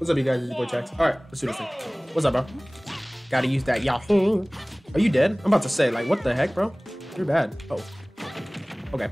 What's up, you guys? It's your boy Tax. All right, let's do this thing. What's up, bro? Gotta use that Yahoo. Are you dead? I'm about to say, like, what the heck, bro? You're bad. Oh. Okay.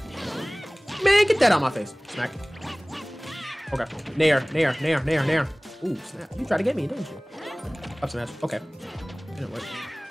Man, get that out my face. Smack. Okay. Nair, nair, nair, nair, nair. Ooh, snap. You tried to get me, didn't you? Up smash. Okay. Didn't work.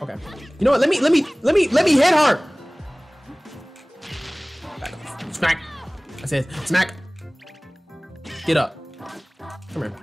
Okay. You know what? Let me, let me, let me, let me hit her. Smack. I said, smack. Get up. Come here.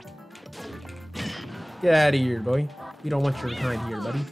Get out of here, boy. We don't want your time here, buddy.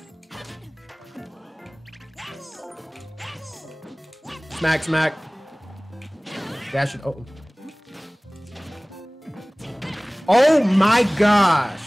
Smack, smack. Dash it. Oh. Oh my gosh.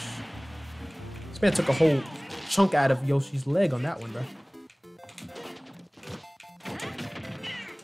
This man took a whole chunk out of Yoshi's leg on that one, bro.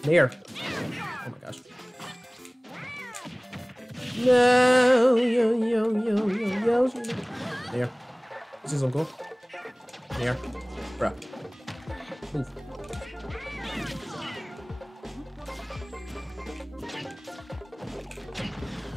There. Oh my gosh. No, yo, yo, yo, yo, There. This is uncle. There. Bruh. Move.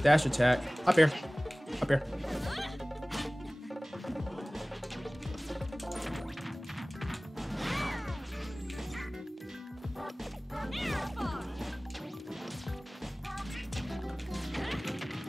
Dash attack. Up here. Up here.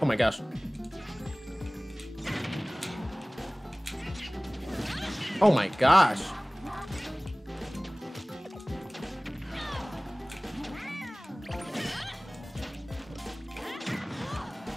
Oh my gosh. Oh my gosh.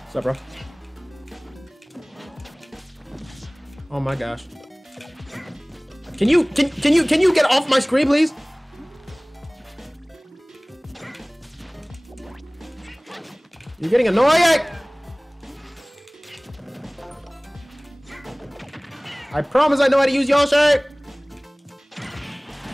What's up, bro? Oh my gosh. Can you can can you can you get off my screen, please? You're getting annoying! I promise I know how to use your shirt.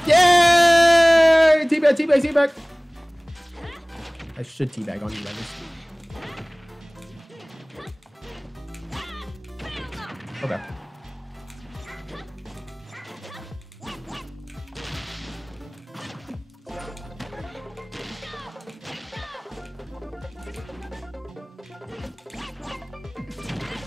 Yay! Teabag, teabag, teabag! I should teabag on you, Levis. Okay.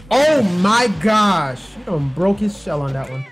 Oh my gosh! Done broke his shell on that one.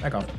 Back off.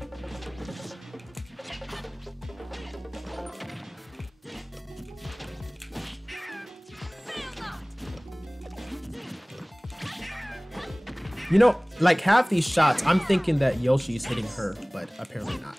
You know, like half these shots, I'm thinking that Yoshi's hitting her, but apparently not.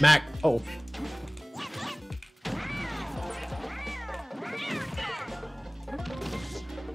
Mac. Oh.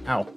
Ow.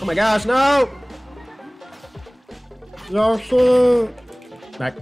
Oh my gosh, no! Yoshi! Back.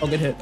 Oh, good hit.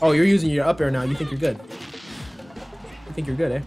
Oh, you're using your up air now. You think you're good. You think you're good, eh?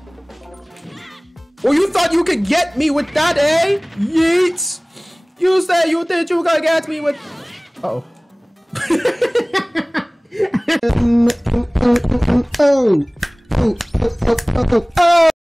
Oh, you thought you could get me with that, eh? Yeets! You said you think you could get me with... Uh oh. oh. Oh, oh, oh, oh, oh.